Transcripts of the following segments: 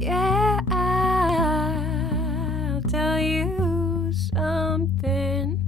Yeah, I'll tell you something.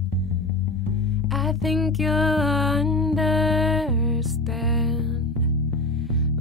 I think you'll understand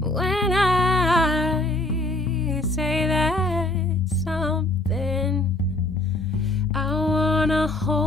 when I say that something. I wanna hold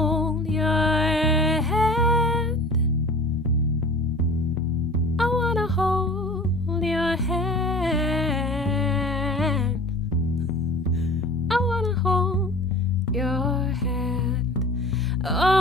Oh,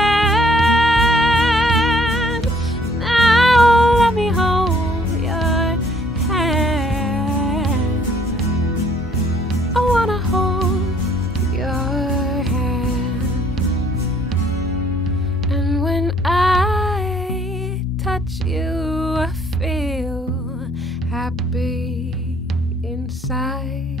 when I touch you, I feel happy inside.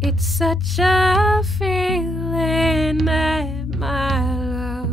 It's such a feeling that my love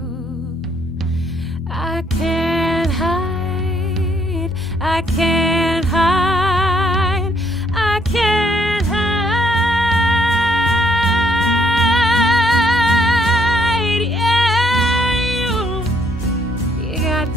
I can't hide. I can't hide.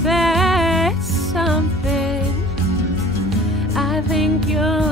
that's something I think you're